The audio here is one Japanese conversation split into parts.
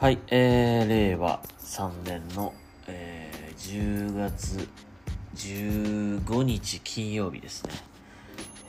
はい、えー、令和3年の、えー、10月15日金曜日ですね。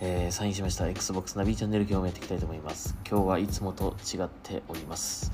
えー、サインしました Xbox ナビチャンネル今日もやっていきたいと思います。今日はいつもと違っております。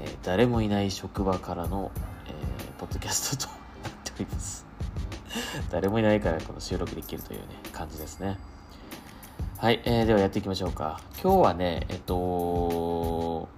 えー誰もいない職場からの、えーポッドキャストとなっております。誰もいないからこの収録できるというね、感じですね。はい、えーではやっていきましょうか。今日はね、えっと、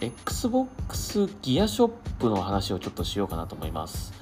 Xbox ギアショップの話をちょっとしようかなと思います。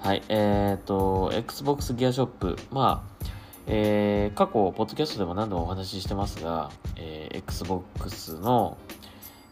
はい、えっ、と、Xbox ギアショップ、まあ、えー過去、ポッドキャストでも何度もお話ししてますが、えー Xbox の、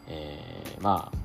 えーまあ、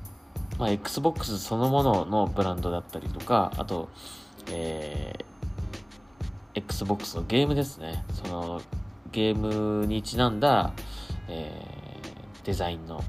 まあ、Xbox そのもののブランドだったりとか、あと、えー Xbox のゲームですね。そのゲームにちなんだ、えーデザインの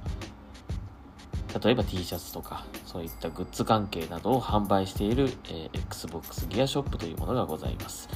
例えば T シャツとかそういったグッズ関係などを販売している、えー Xbox ギアショップというものがございます。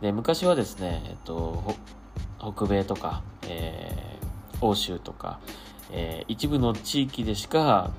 で昔はですね、えっと、北米とか、えー欧州とか、えー一部の地域でしか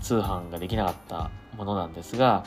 通販ができなかったものなんですが、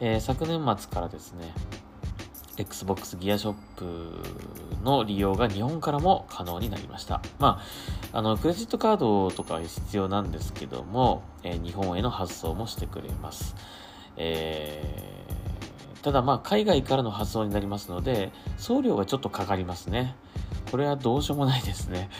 え昨年末からですね Xbox ギアショップの利用が日本からも可能になりました。まあ、あの、クレジットカードとか必要なんですけども、え日本への発送もしてくれます。えーただまあ、海外からの発送になりますので、送料がちょっとかかりますね。これはどうしようもないですね。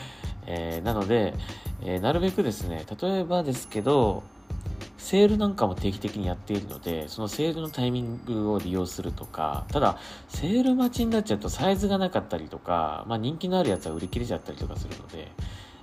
えーなので、えーなるべくですね、例えばですけど、セールなんかも定期的にやっているので、そのセールのタイミングを利用するとか、ただ、セール待ちになっちゃうとサイズがなかったりとか、まあ人気のあるやつは売り切れちゃったりとかするので、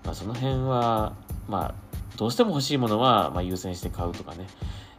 まあその辺は、まあ、どうしても欲しいものは、まあ優先して買うとかね、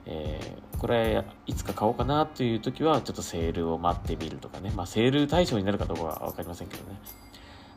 えーこれいつか買おうかなという時はちょっとセールを待ってみるとかね、まあセール対象になるかどうかはわかりませんけどね。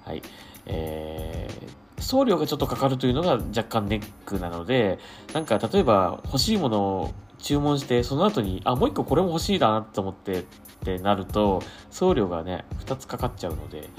はい。えー送料がちょっとかかるというのが若干ネックなので、なんか例えば欲しいものを注文して、その後に、あ、もう一個これも欲しいだなと思ってってなると、送料がね、2つかかっちゃうので、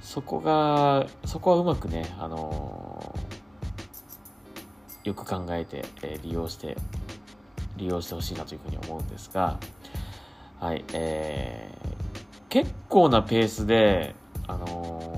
そこが、そこはうまくね、あのーよく考えて、えー利用して、利用してほしいなというふうに思うんですが、はい、えー結構なペースで、あのー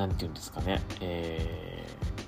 なんていうんですかね、えー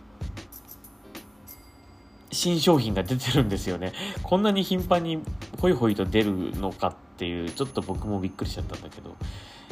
新商品が出てるんですよね。こんなに頻繁にホイホイと出るのかっていう、ちょっと僕もびっくりしちゃったんだけど、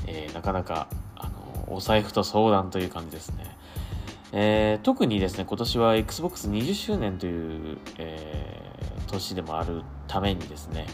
えーなかなか、あの、お財布と相談という感じですね。えー特にですね、今年は Xbox20 周年という、えー年でもあるためにですね、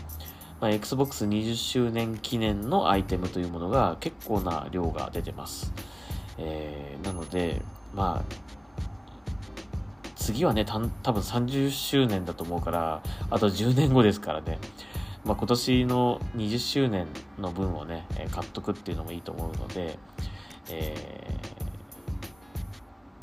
まあ、Xbox20 周年記念のアイテムというものが結構な量が出てます。えーなので、まあ、次はね、た多分30周年だと思うから、あと10年後ですからね。まあ、今年の20周年の分をね、え買っとくっていうのもいいと思うので、えー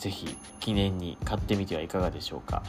ぜひ記念に買ってみてはいかがでしょうか。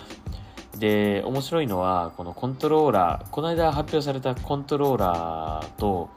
で、面白いのは、このコントローラー、この間発表されたコントローラーと、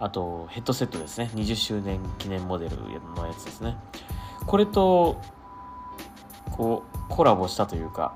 あとヘッドセットですね。20周年記念モデルのやつですね。これと、こう、コラボしたというか、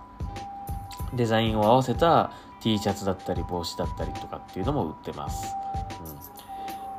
デザインを合わせた T シャツだったり帽子だったりとかっていうのも売ってます。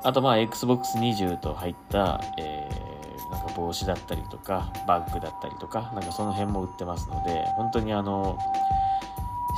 うん、あとまあ Xbox20 と入った、えーなんか帽子だったりとか、バッグだったりとか、なんかその辺も売ってますので、本当にあの、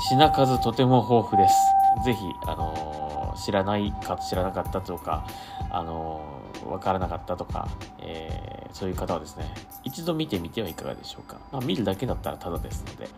品数とても豊富です。ぜひ、あの知らないか知らなかったとか、あのわからなかったとか、えーそういう方はですね、一度見てみてはいかがでしょうか。まあ、見るだけだったらタダですので、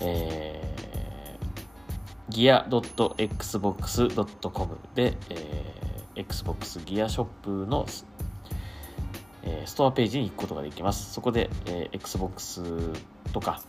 えー、gear.xbox.com で、えー Xbox ギアショップのス,、えストアページに行くことができます。そこで、えー Xbox とか、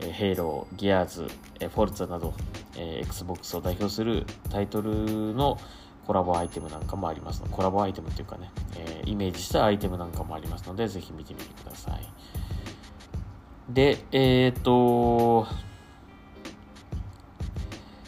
え、ヘイロー、ギアーズ、えフォルツァなど、えー Xbox を代表するタイトルのコラボアイテムなんかもありますのコラボアイテムっていうかね、えイメージしたアイテムなんかもありますので、ぜひ見てみてください。で、えっ、と、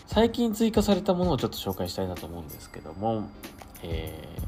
最近追加されたものをちょっと紹介したいなと思うんですけども、えー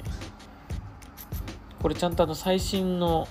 これちゃんとあの最新の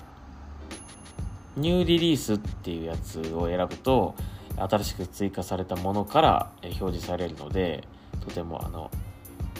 ニューリリースっていうやつを選ぶと新しく追加されたものから表示されるのでとてもあの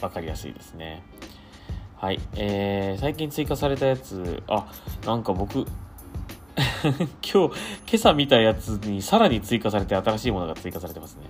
分かりやすいですね。はい、えー、最近追加されたやつあなんか僕 今日今朝見たやつにさらに追加されて新しいものが追加されてますね。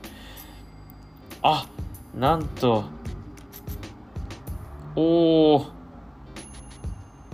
あなんとおお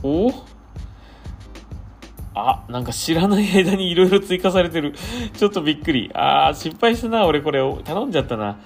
おあ、なんか知らない間にいろいろ追加されてる。ちょっとびっくり。あー、失敗したな。俺これを頼んじゃったな。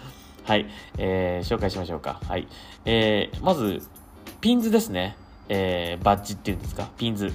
はい。えー、紹介しましょうか。はい。えー、まず、ピンズですね。えー、バッジっていうんですか？ピンズ。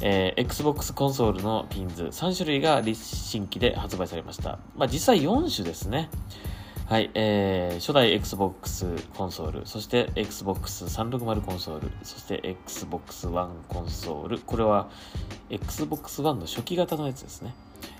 えー、Xbox コンソールのピンズ3種類が新規で発売されました。まあ、実際4種ですね。はい、えー、初代 Xbox コンソール、そして Xbox 360コンソール、そして Xbox One コンソール、これは Xbox One の初期型のやつですね。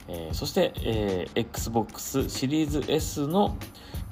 えー、そして、えー、Xbox シリーズ S の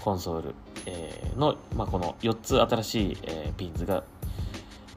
コンソール、えー、の、まあ、この4つ新しい、えー、ピンズが、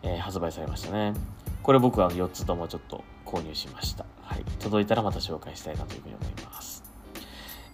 えー、発売されましたね。これ僕は4つともちょっと購入しました。はい。届いたらまた紹介したいなというふうに思います。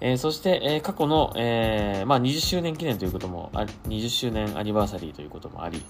えー、そして、えー、過去の、えー、まあ、20周年記念ということも、あ20周年アニバーサリーということもあり、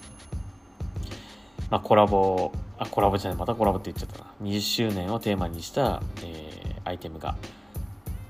まあ、コラボ、あ、コラボじゃない、またコラボって言っちゃったな。20周年をテーマにした、えー、アイテムが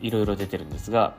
いろいろ出てるんですが、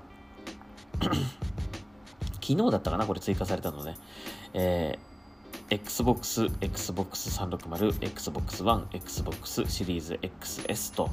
昨日だったかなこれ追加されたのね。えー Xbox、Xbox 360、Xbox One、Xbox シリーズ XS と、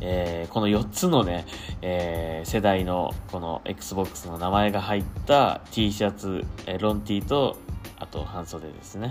えー、この4つのね、えー、世代のこの Xbox の名前が入った T シャツ、えー、ロン T と、あと半袖ですね、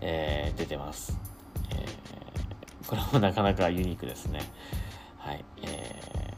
えー、出てます、えー。これもなかなかユニークですね。はい。え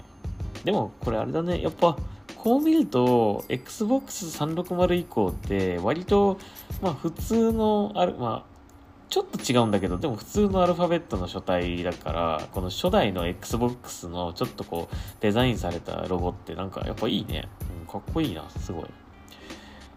ー、でもこれあれだね、やっぱこう見ると、Xbox 360以降って割と、まあ普通のある、まあちょっと違うんだけど、でも普通のアルファベットの書体だから、この初代の Xbox のちょっとこうデザインされたロゴってなんかやっぱいいね。うん、かっこいいな、すごい。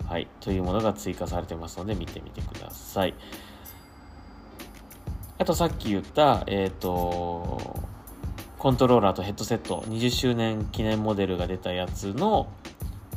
はい。というものが追加されてますので見てみてください。あとさっき言った、えっ、ー、と、コントローラーとヘッドセット。20周年記念モデルが出たやつの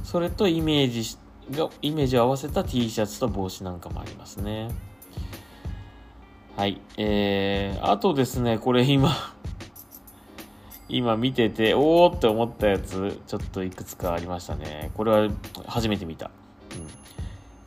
それとイメージがイメージを合わせた T シャツと帽子なんかもありますね。はい。えー、あとですねこれ今今見てておーって思ったやつちょっといくつかありましたね。これは初めて見た、うん、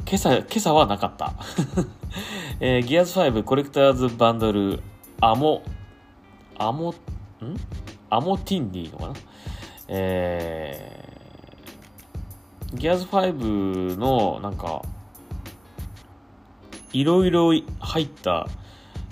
今朝今朝はなかった。えー、ギアーズ5コレクターズバンドルアモアモんアモティンディのかな？えー、ギアズ5のなんか、いろいろ入った、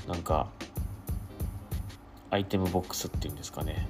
なんか、アイテムボックスっていうんですかね。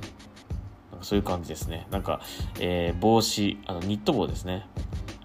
なんかそういう感じですね。なんか、えー、帽子、あの、ニット帽ですね。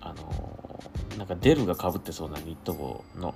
あのー、なんかデルが被ってそうなニット帽の、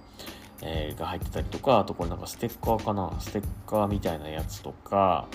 えー、が入ってたりとか、あとこれなんかステッカーかな？ステッカーみたいなやつとか、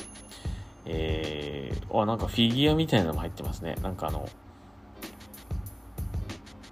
えー、あ、なんかフィギュアみたいなのも入ってますね。なんかあの、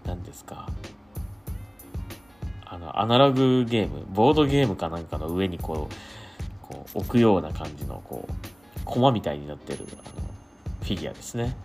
何ですか。あの、アナログゲーム、ボードゲームかなんかの上にこう、こう置くような感じの、こう、コマみたいになってる、あの、フィギュアですね。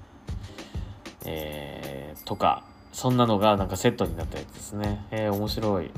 えー、とか、そんなのがなんかセットになったやつですね。えー、面白い。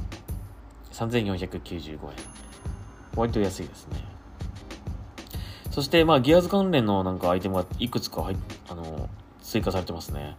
3495円。割と安いですね。そして、まあ、ギアーズ関連のなんかアイテムがいくつか入あの、追加されてますね。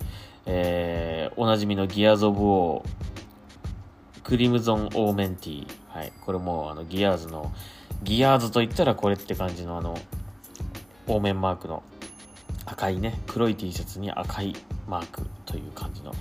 えー、おなじみの Gears of War、Crimson Omen Tee はい。これも、あの、ギアーズの、ギアーズと言ったらこれって感じのあの、オーメンマークの赤いね、黒い T シャツに赤いマークという感じの、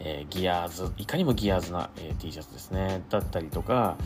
えー、ギアーズ、いかにもギアーズな、えー、T シャツですね。だったりとか、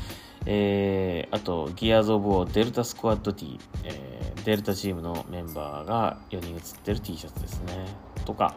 えー、あと、 Gears of War Delta Squad T、えー、デルタチームのメンバーが4人写ってる T シャツですね。とか、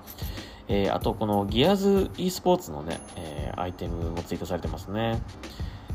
えー、あと、このギアズ e スポーツのね、えー、アイテムも追加されてますね。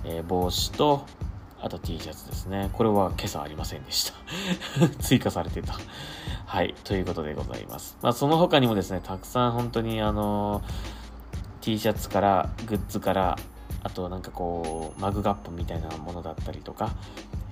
えー、帽子と、あと T シャツですね。これは今朝ありませんでした。追加されてた。はい。ということでございます。まあ、その他にもですね、たくさん本当にあの T シャツから、グッズから、あとなんかこうマグカップみたいなものだったりとか、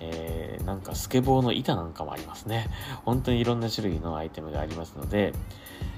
えー、なんかスケボーの板なんかもありますね 本当にいろんな種類のアイテムがありますので、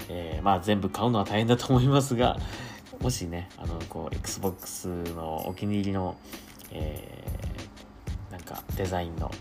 えー、まあ全部買うのは大変だと思いますがもしねあのこう XBOX のお気に入りの、えー、なんかデザインの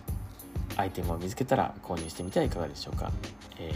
アイテムを見つけたら購入してみてはいかがでしょうか。え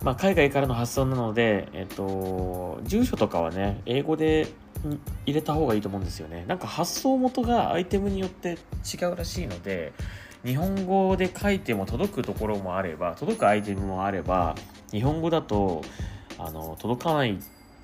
ー、まあ、海外からの発送なので、えっ、と、住所とかはね、英語で入れた方がいいと思うんですよね。なんか発送元がアイテムによって違うらしいので、日本語で書いても届くところもあれば、届くアイテムもあれば、日本語だと、あの、届かない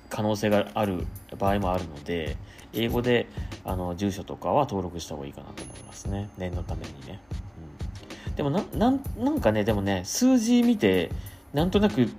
可能性がある場合もあるので、英語であの住所とかは登録した方がいいかなと思いますね。念のためにね。うんでもな、なん、なんかね、でもね、数字見て、なんとなく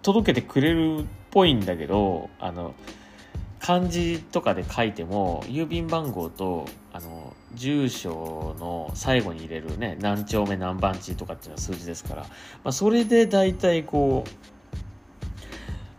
届けてくれるっぽいんだけど、あの、漢字とかで書いても、郵便番号と、あの、住所の最後に入れるね、何丁目何番地とかっていうのは数字ですから、まあ、それで大体こう、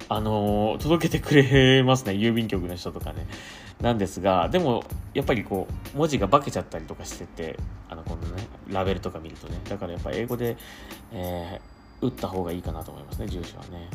あの届けてくれますね、郵便局の人とかね。なんですが、でも、やっぱりこう、文字が化けちゃったりとかしてて、あの、このね、ラベルとか見るとね、だからやっぱ英語で、えー、打った方がいいかなと思いますね、住所はね。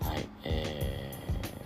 はい、えー、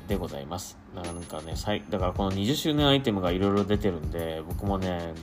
でございます。なんかね、だからこの20周年アイテムがいろいろ出てるんで、僕もね、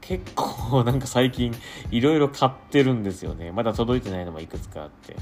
結構 なんか最近いろいろ買ってるんですよね。まだ届いてないのもいくつかあって、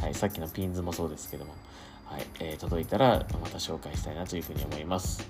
はい、さっきのピンズもそうですけども、はい、えー、届いたらまた紹介したいなというふうに思います。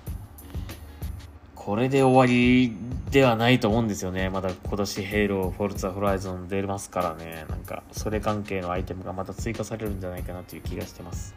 これで終わりではないと思うんですよね。まだ今年ヘイロー、フォルツァホライゾン出ますからね。なんか、それ関係のアイテムがまた追加されるんじゃないかなという気がしてます。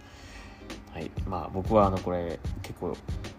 はい。まあ僕はあの、これ結構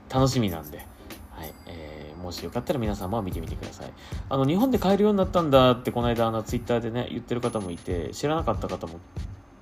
楽しみなんで、はい。えー、もしよかったら皆様は見てみてください。あの、日本で買えるようになったんだってこの間あの、ツイッターでね、言ってる方もいて、知らなかった方も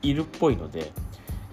いるっぽいので、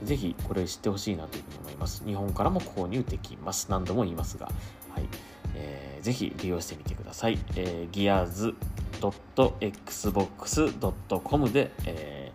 ぜひこれ知ってほしいなというふうに思います。日本からも購入できます。何度も言いますが。はい。えー、ぜひ利用してみてください。えー、gears.xbox.com で、え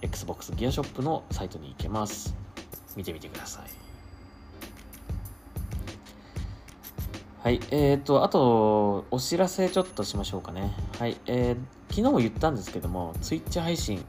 ー、Xbox ギアショップのサイトに行けます。見てみてください。はい。え、ー、と、あと、お知らせちょっとしましょうかね。はい。えー、昨日も言ったんですけども、Twitch 配信、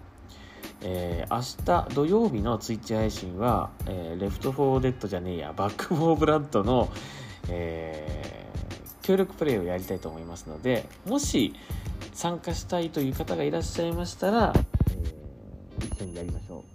えー、明日土曜日の Twitch 配信は、えー、 Left 4 Dead じゃねえや、 Back 4 Blood の、えー、協力プレイをやりたいと思いますので、もし参加したいという方がいらっしゃいましたら、えー、一緒にやりましょう。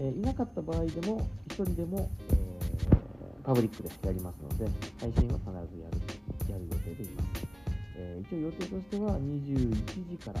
えー、いなかった場合でも、一人でも、えー、パブリックでやりますので、配信は必ずやるやる予定でいます。え、一応予定としては21時から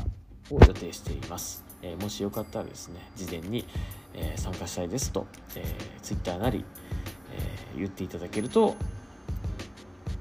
を予定しています。え、もしよかったらですね、事前に、え、参加したいですと、え、Twitter なり、え言っていただけると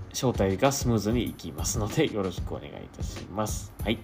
招待がスムーズにいきますので、よろしくお願いいたします。はい。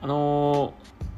あのー、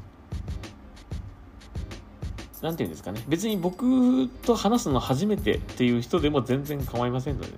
なんていうんですかね。別に僕と話すの初めてっていう人でも全然構いませんのでね。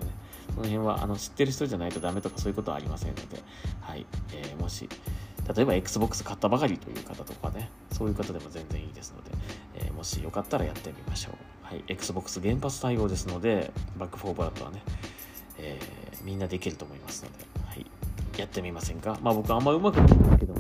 その辺は、あの、知ってる人じゃないとダメとかそういうことはありませんので、はい。えー、もし、例えば Xbox 買ったばかりという方とかね、そういう方でも全然いいですので、えー、もしよかったらやってみましょう。はい。Xbox 原発対応ですので、バックフォーバーとはね、えーみんなできると思いますので、はい、やってみませんか？まあ僕あんまうまくないんですけども、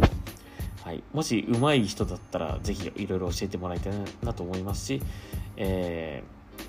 はい、もし上手い人だったらぜひいろいろ教えてもらいたいなと思いますし、えー、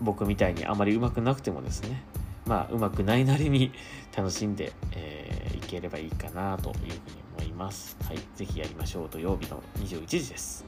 僕みたいにあまりうまくなくてもですねまあうまくないなりに 楽しんで、えー、いければいいかなというふうに思います。はい、ぜひやりましょう土曜日の21時です。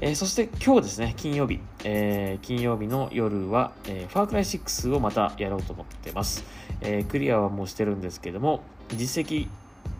えー、そして今日ですね、金曜日、えー、金曜日の夜は、えー、ファークライ6をまたやろうと思ってます。えクリアはもうしてるんですけども、実績、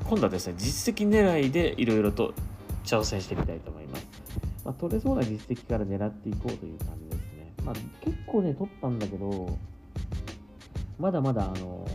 今度はですね、実績狙いでいろいろと挑戦してみたいと思います。まあ、取れそうな実績から狙っていこうという感じですね。まあ、結構ね、取ったんだけど、まだまだあの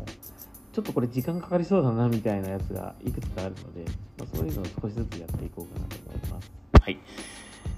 ちょっとこれ時間かかりそうだなみたいなやつがいくつかあるので、まあ、そういうのを少しずつやっていこうかなと思います。はい。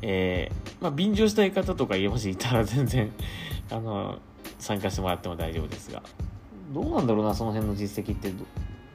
えー、まあ、便乗したい方とかもしいたら全然 あの、参加してもらっても大丈夫ですが、どうなんだろうな、その辺の実績って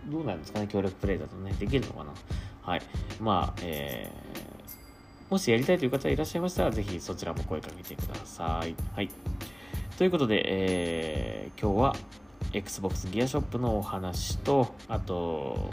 ど、うなんですかね、協力プレイだとね、できるのかな。はい。まあ、えー、もしやりたいという方いらっしゃいましたら、ぜひそちらも声かけてください。はい。ということで、えー、今日は、Xbox ギアショップのお話と、あと、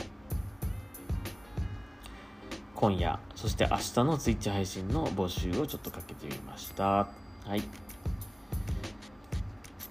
今夜、そして明日の Twitch 配信の募集をちょっとかけてみました。はい。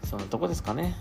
そんなとこですかね。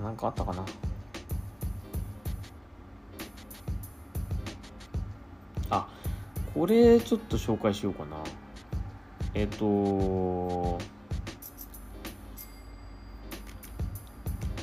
と何かあったかな。あ、これちょっと紹介しようかな。えっ、と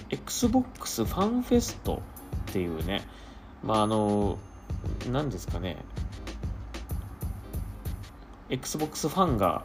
Xbox ファンフェストっていうね、まああの、何ですかね、Xbox ファンが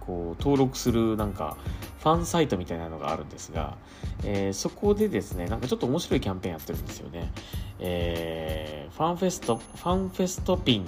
こう登録するなんかファンサイトみたいなのがあるんですが、えー、そこでですね、なんかちょっと面白いキャンペーンやってるんですよね。えー、ファンフェスト、ファンフェストピン、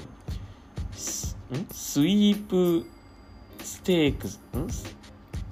スイープステークス、ん？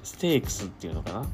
ステークスっていうのかな？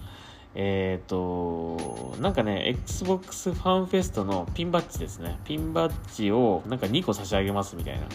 えっ、ー、と、なんかね、Xbox ファンフェストのピンバッジですね。ピンバッジをなんか2個差し上げますみたいな。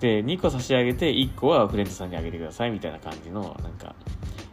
で、2個差し上げて1個はフレンズさんにあげてくださいみたいな感じの、なんか、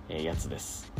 えー、やつです。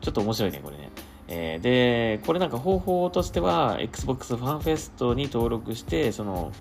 ちょっと面白いね、これね。えー、で、これなんか方法としては、Xbox ファンフェストに登録して、その、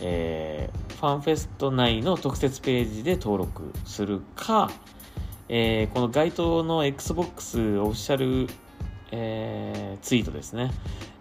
えー、ファンフェスト内の特設ページで登録するか、えー、この該当の Xbox オフィシャル、えー、ツイートですね。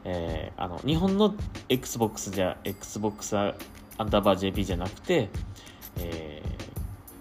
えー、あの、日本の Xbox じゃ、Xbox アンダーバー JP じゃなくて、え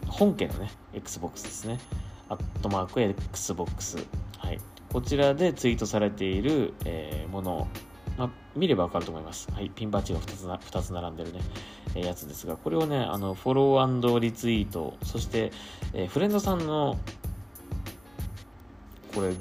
ー、本家のね、Xbox ですね。アットマーク Xbox。はい。こちらでツイートされている、えー、ものまあ、見ればわかると思います。はい。ピンバッジが2つな、2つ並んでるね、えー、やつですが、これをね、あの、フォローリツイート、そして、えー、フレンドさんの、これ、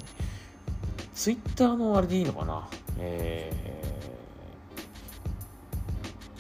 ツイッターのあれでいいのかな？え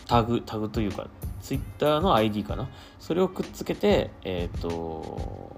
ー、タグ、タグというか、ツイッターの ID かな？それをくっつけて、えっ、ー、と、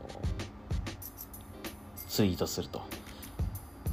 ツイートすると。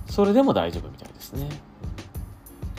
それでも大丈夫みたいですね。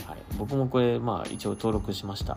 はい僕もこれ、まあ一応登録しました。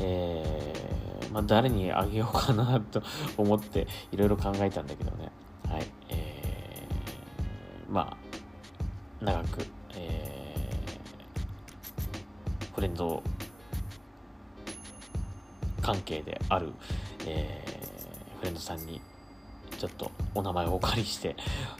えー、まあ誰にあげようかなと思っていろいろ考えたんだけどね。はい。えー、まあ、長く、えー、フレンド関係である、えー、フレンドさんにちょっとお名前をお借りして、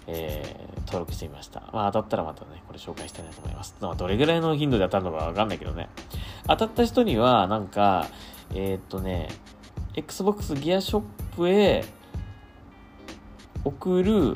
えー、登録してみました。まあ当たったらまたね、これ紹介したいなと思います。まあ、どれぐらいの頻度で当たるのかわかんないけどね。当たった人には、なんか、えー、っとね、Xbox ギアショップへ送る、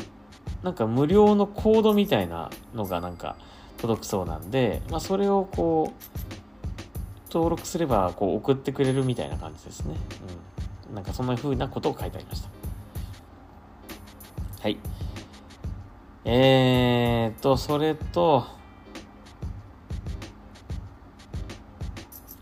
なんか無料のコードみたいなのがなんか届くそうなんで、まあそれをこう、登録すればこう送ってくれるみたいな感じですね。うん。なんかそんな風なことを書いてありました。はい。えーと、それと、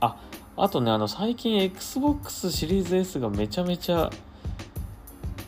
あ、あとね、あの、最近 Xbox シリーズ S がめちゃめちゃ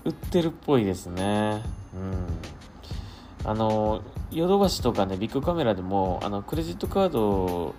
売ってるっぽいですね。うん。あの、ヨドバシとかね、ビッグカメラでも、あの、クレジットカード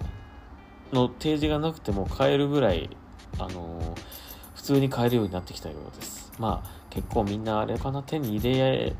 の提示がなくても買えるぐらい、あの、普通に買えるようになってきたようです。まあ、結構みんなあれかな、手に入れ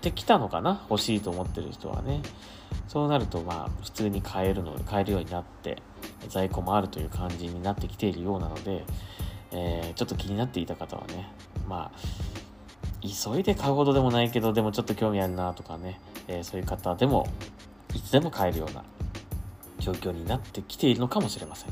てきたのかな、欲しいと思ってる人はね。そうなると、まあ、普通に買えるので、買えるようになって、在庫もあるという感じになってきているようなので、えー、ちょっと気になっていた方はね、まあ、急いで買うほどでもないけど、でもちょっと興味あるなとかね、えー、そういう方でも、いつでも買えるような状況になってきているのかもしれません。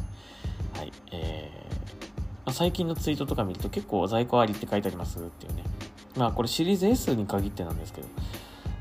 はい。えーま、最近のツイートとか見ると結構在庫ありって書いてありますっていうね。まあこれシリーズ S に限ってなんですけど。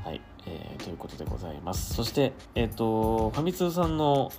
はい。えー、ということでございます。そして、えっ、ー、と、ファミ通さんの、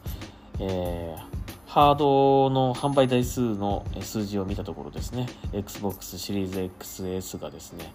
えー、ハードの販売台数の数字を見たところですね、Xbox シリーズ XS がですね、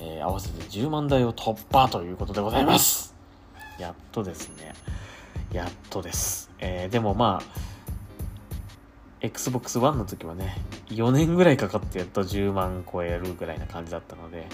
えー、合わせて10万台を突破ということでございます。やっとですね。やっとです。えー、でもまあ、Xbox One の時はね、4年ぐらいかかってやっと10万超えるぐらいな感じだったので、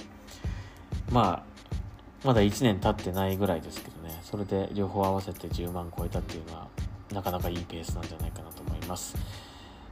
まあ、まだ1年経ってないぐらいですけどね、それで両方合わせて10万超えたっていうのは、なかなかいいペースなんじゃないかなと思います。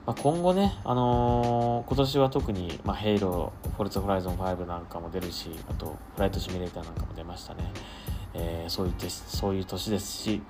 まあ、今後ね、あのー、今年は特に、まあ、ヘイロー、フォルツホライゾン5なんかも出るし、あと、フライトシミュレーターなんかも出ましたね。えー、そういうそういう年ですし、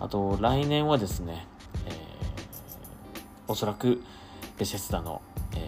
あと、来年はですね、えー、おそらく、ベシェスダの、え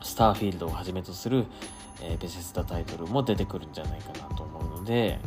ー、スターフィールドをはじめとする、えー、ベシェスダタイトルも出てくるんじゃないかなと思うので、え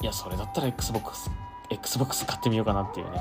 ー、いや、それだったら Xbox、Xbox 買ってみようかなっていうね、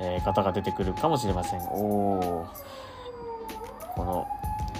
えー、方が出てくるかもしれません。おこの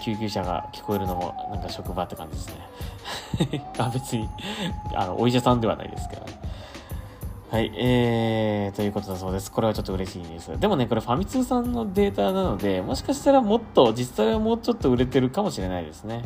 救急車が聞こえるのもなんか職場って感じですね。あ別にあのお医者さんではないですけどね。はい、えー、ということだそうです。これはちょっと嬉しいです。でもね、これファミ通さんのデータなので、もしかしたらもっと、実際はもうちょっと売れてるかもしれないですね。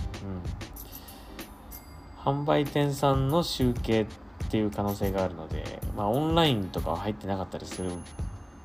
うん。販売店さんの集計っていう可能性があるので、まあオンラインとかは入ってなかったりする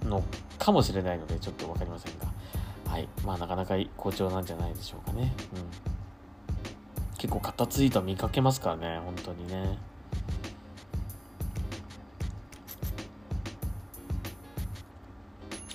のかもしれないので、ちょっとわかりませんが。はい。まあ、なかなか好調なんじゃないでしょうかね。うん。結構、型ツイート見かけますからね、本当にね。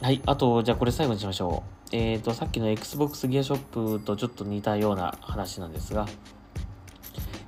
はい。あと、じゃあこれ最後にしましょう。えっ、ー、と、さっきの Xbox ギアショップとちょっと似たような話なんですが、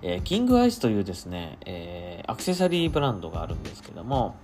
えー、キングアイスというですね、えー、アクセサリーブランドがあるんですけども、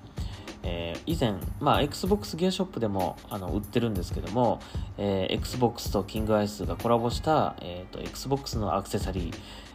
えー、以前、まあ、Xbox ギアショップでもあの売ってるんですけども、えー、Xbox とキングアイスがコラボした、えーと、Xbox のアクセサリー、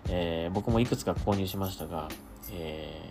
えー、僕もいくつか購入しましたが、え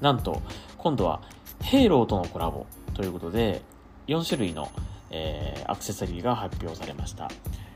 ー、なんと今度はヘイローとのコラボということで4種類の、えー、アクセサリーが発表されました、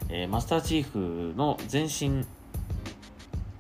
えー、マスターチーフの全身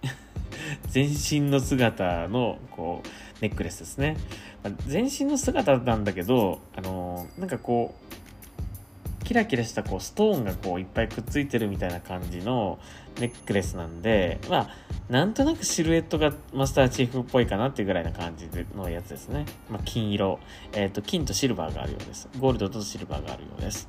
全身の姿のこうネックレスですね。ま全身の姿なんだけど、あのー、なんかこう、キラキラしたこうストーンがこういっぱいくっついてるみたいな感じのネックレスなんで、まあ、なんとなくシルエットがマスターチーフっぽいかなっていうぐらいな感じのやつですね。まあ、金色、えっ、ー、と、金とシルバーがあるようです。ゴールドとシルバーがあるようです。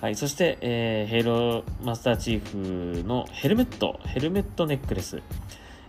はい。そして、えー、ヘイローマスターチーフのヘルメット、ヘルメットネックレス。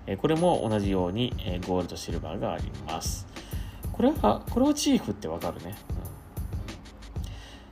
えー、これも同じように、えー、ゴールド、シルバーがあります。これは、これはチーフってわかるね。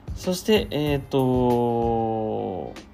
うん、そして、えっ、ー、と、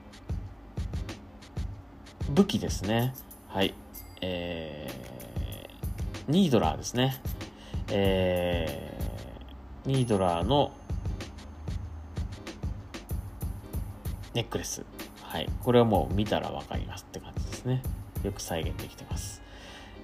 武器ですね。はい。えー、ニードラーですね。えー、ニードラーのネックレス。はい。これはもう見たらわかりますって感じですね。よく再現できてます。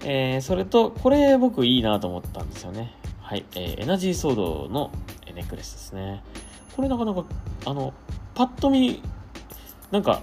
えー、それと、これ僕いいなと思ったんですよね。はい、えー、エナジーソードのネックレスですね。これなかなか、あの、パッと見、なんか、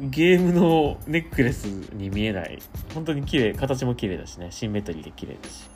ゲームのネックレスに見えない。本当に綺麗、形も綺麗だしね、シンメトリーで綺麗だし。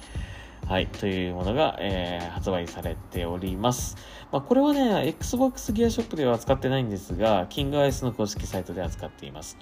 はい、というものが、えー、発売されております。まあ、これはね、Xbox ギアショップでは扱ってないんですが、キングアイスの公式サイトで扱っています。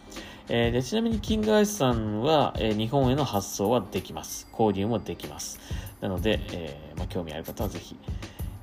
えー、でちなみにキングアイスさんは、えー、日本への発送はできます。購入もできます。なので、え、まあ、興味ある方はぜひ、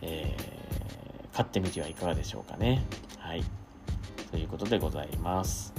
え、買ってみてはいかがでしょうかね。はい。ということでございます。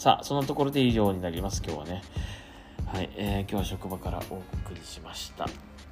さあ、そのところで以上になります、今日はね。はい、えー、今日は職場からお送りしました。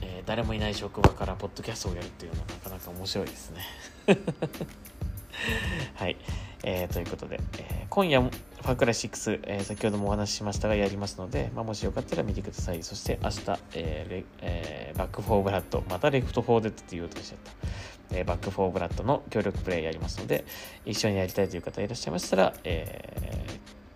えー、誰もいない職場からポッドキャストをやるっていうのはなかなか面白いですね。はい。えー、ということで、えー、今夜もファークライ6、えー、先ほどもお話ししましたがやりますので、まあ、もしよかったら見てください。そして明日、えーえー、 Back 4 Blood、また Left 4 Dead って言おうとしちゃった。えー、 Back 4 Blood の協力プレイやりますので、一緒にやりたいという方いらっしゃいましたら、えー、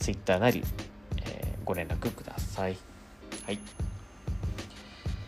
Twitter なり、えー、ご連絡ください。はい。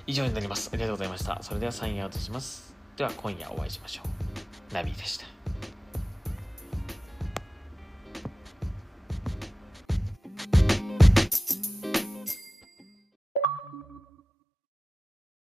以上になります。ありがとうございました。それではサインアウトします。では今夜お会いしましょう。ナビでした。